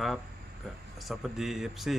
ครับก็สวัสดีเอฟซี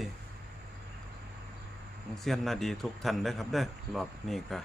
งเซียนนาดีทุกท่านเด้ครับเด้อรอบนี้ก็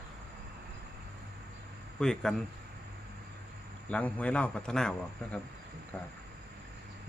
คุยกัน หลังหวยเล่าพัฒนาบอกนะครับครับ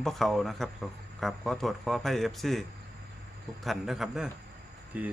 บ่เขานะครับกับขอโทษขออภัยเอฟซีทุกท่านเด้ครับเด้อที่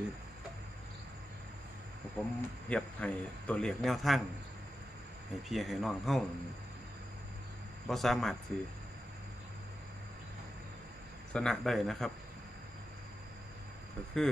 ผมเฮ็ดให้ตัวเลขแนวทางให้พี่ให้น้องเฮาบ่สามารถสิ ชนะได้นะครับ ก็คือ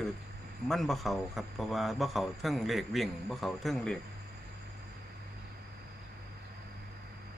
มันบ่เขาครับ เพราะว่าบ่เขาเทิงเลขวิ่งบ่เขาเทิงเลข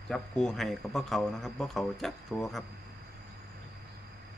จับกูให้กับบ่เขานะครับบ่เขาจักตัวครับ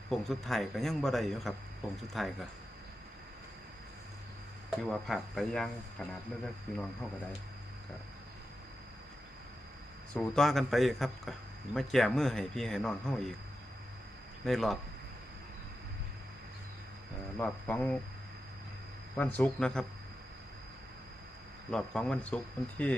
ผงสุดท้ายก็ยังบ่ได้อยู่ครับผงสุดท้ายก็คือว่าผ่านไปอยังขนาดนั้นก็พี่น้องเข้าก็ได้ก็สู่ต่อกันไปครับก็มาแก้มือให้พี่ให้น้องเข้าอีก ในหลอด รอบของวันศุกร์นะครับรอบของวันศุกร์วันที่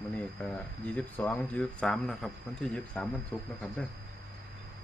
วันนี้ก็ยี่สิบสองยี่สิบสามนะครับ วันที่ยี่สิบสามวันศุกร์นะครับเด้อ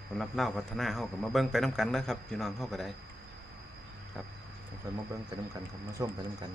สำหรับเล่าพัฒนาเข้ากับมาเบิ้งไปน้ำกันนะครับพี่น้องเข้าก็ได้ครับคอยมาเบิ้งไปน้ำกันครับมาส้มไปน้ำกัน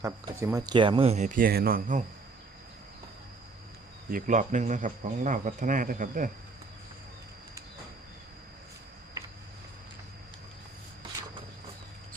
ครับก็จะมาแก่มือให้พี่ให้น้องเข้าอีกรอบหนึงนะครับ ของเล่าพัฒนาเด้ครับเด้อ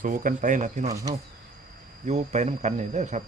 สู้กันไปละพี่น้องเข้าอยู่ไปน้ำกันนี่เด้อครับ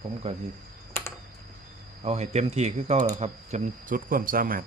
ผมก็สิเอาให้เต็มที่คือเก่าแล้วครับ จนสุดความสามารถ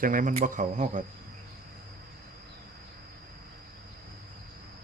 จังไรมันบ่เข้าเฮาก็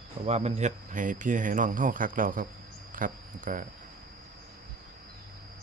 เพราะ ว่ามันเฮ็ดให้พี่ให้น้องเฮาคักแล้วครับครับก็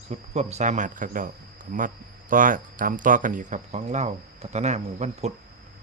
สุดความสามารถคักแล้วก็มาต่อตามต่อกันอีกครับของเล่าพัฒนามือวันพุธ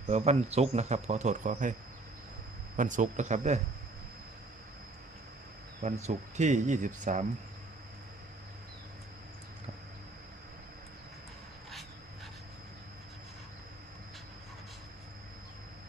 หรือวันศุกร์นะครับขอโทษขอให้วันศุกร์นะครับเด้อวันศุกร์ที่ยี่สิบสาม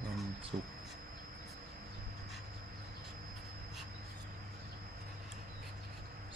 วันศุกร์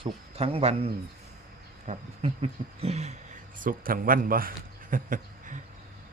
สุกทั้งวันครับ สุกทั้งวันบ่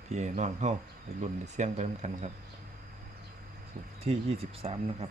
พี่น้องเฮาไปรุ่นเสี่ยงไปนำกันครับ สุกที่ยี่สิบสามนะครับ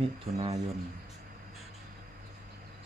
มิถุนายน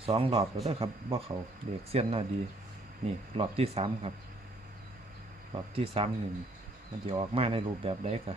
สองรอบแล้วเด้อครับบ่เขาเด็กเสี้ยนหน้าดี นี่รอบที่สามครับรอบที่สามหนึ่งมันจะออกมาในรูปแบบใดกะ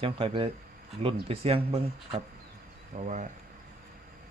จังคอยไป รุ่นไปเสี่ยงเบิ้งครับ เพราะว่า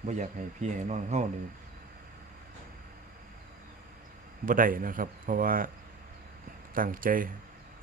ไม่อยากให้พี่ให้น้องเข้าเลยบ่ได้นะครับ เพราะว่าตั้งใจ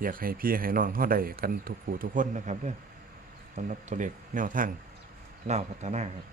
อยากให้พี่ให้น้องเข้าได้กันทุกผู้ทุกคนนะครับเด้อสำหรับตัวเลขแนวทางเล่าพัฒนาครับ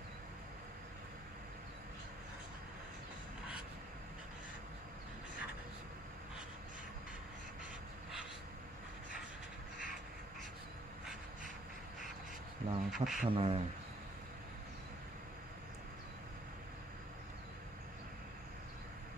ลาพัฒนา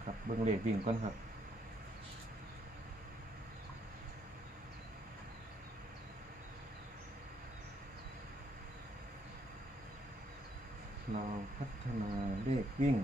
ครับเบื้องเลขวิ่งก่อนครับลาพัฒนาเลขวิ่ง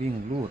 วิ่งรูด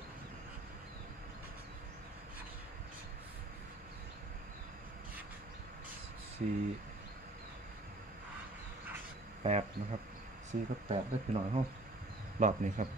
สี่แปดนะครับสี่กับแปดได้พี่น้อยห้องรอบนี้ครับ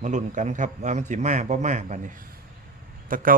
มาลุ้นกันครับ ว่ามันสิมาบ่มาบัดนี้ ตะเกา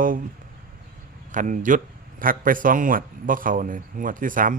ขันยุดพักไปสองงวดบ่เขาหนึ่งงวดที่สาม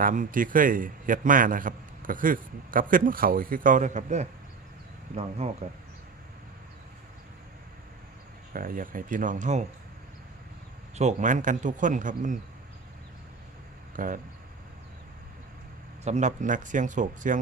ตามที่เคยเฮ็ดมานะครับ ก็คือกลับขึ้นมาเขาคือเก่าเด้ครับเด้อ พี่น้องเฮาก็ก็อยากให้พี่น้องเฮาโชคมันกันทุกคนครับมันก็สำหรับนักเสี่ยงโศกเสี่ยง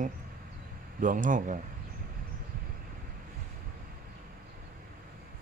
ดวงเฮาก็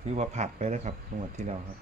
คือว่าผ่านไปแล้วครับงวดที่แล้วครับ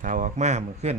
ถ้าออกมาเมื่อขึ้น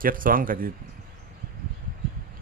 เจ็ดสองก็จะ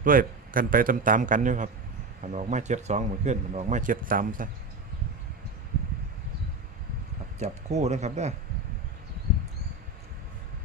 ด้วยกันไปตามๆกันอยู่ครับ มันออกมาเจ็ดสองเหมื่อขึ้นมันออกมาเจ็ดสามซะจับคู่นะครับเด้อ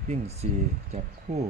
วิ่งสี่จับคู่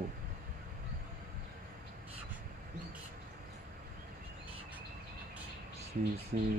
สี่สี่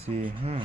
สี่ห้า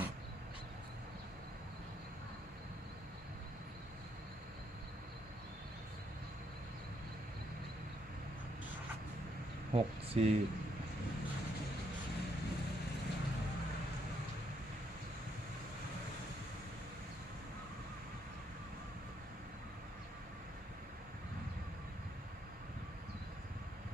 หกสี่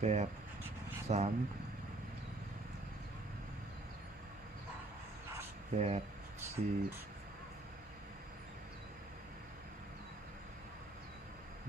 แปดสามแปดสี่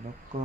แล้วก็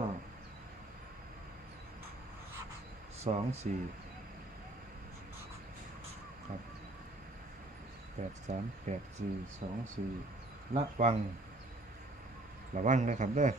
สองสี่ครับแปดสามแปดสี่สองสี่ระวัง ระวังนะครับเด้อ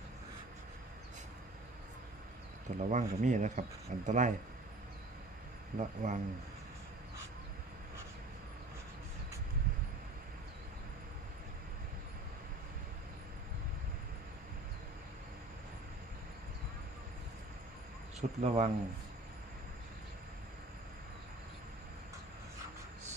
ตัวระวังก็มีนะครับ อันตรายระวังชุดระวัง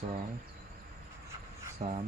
สองสาม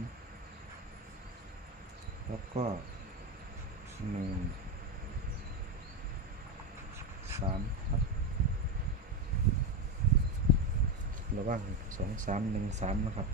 แล้วก็หนึ่งสามครับระวังสองสามหนึ่งสามนะครับ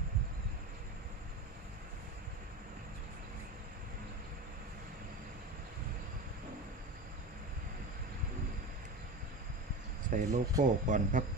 ใส่โลโก้ก่อนครับ เ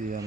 ซียน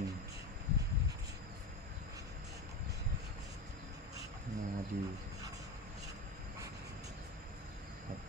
นาดีครับ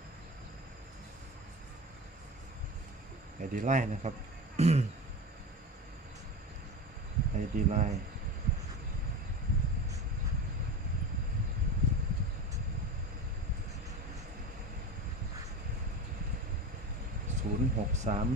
ไอดีไลน์นะครับไอดีไลน์ศูนย์หกสาม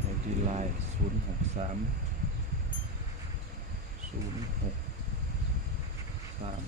ไอดีไลน์ศูนย์หก สามศูนย์หกสาม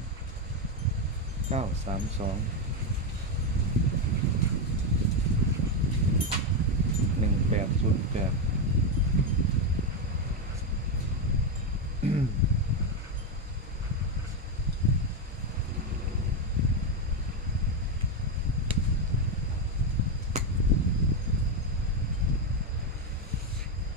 เก้าสามสองหนึ่งแปดศูนย์แปด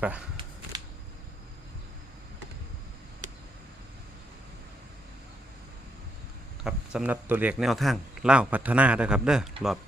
ครับก็ครับสำหรับตัวเลขแนวทางเล่าพัฒนาด้ครับเด้อรอบ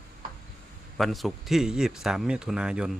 วันศุกร์ที่ 23 มิถุนายน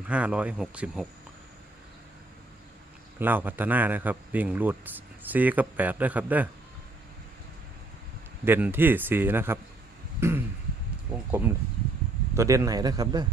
2566เล่าพัฒนานะครับ วิ่งรูด4กับ8ด้วยครับเด้อเด่นที่ 4 นะครับ วงกลมตัวเด่นไหนนะครับเด้อ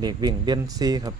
เด็กวิ่งเด่นซีครับ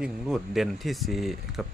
วิ่งรูดเด่นที่สี่กับ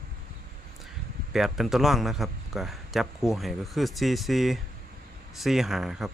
แปดเป็นตัวร่องนะครับก็จับคู่ให้ก็คือซีซีซีหาครับ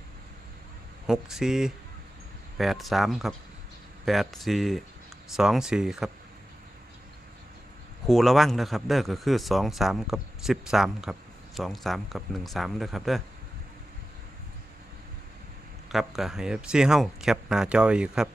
หกซีแปดสามครับแปดสี่สองสี่ครับคู่ระวังนะครับเด้อก็คือสองสามกับสิบสามครับสองสามกับหนึ่งสามด้วยครับเด้อครับก็ให้ซีเฮาแคปหน้าจออีกครับ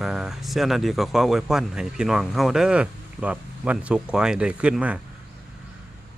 ก็เสียนาดีก็ขออวยพรให้พี่น้องเฮาเด้อรอบวันศุกขอให้ได้ขึ้นมา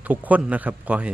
ทุกคนนะครับขอให้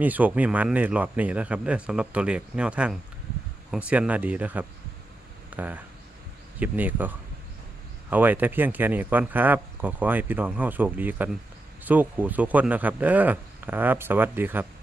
มีโชคมีมันในรอบนี้นะครับเด้อสำหรับตัวเลขแนวทางของเสียนนาดีนะครับก็คลิปนี้ก็เอาไว้แต่เพียงแค่นี้ก่อนครับก็ขอให้พี่น้องเฮาโชคดีกันสู้ขู่สู้คนนะครับ เด้อครับ สวัสดีครับ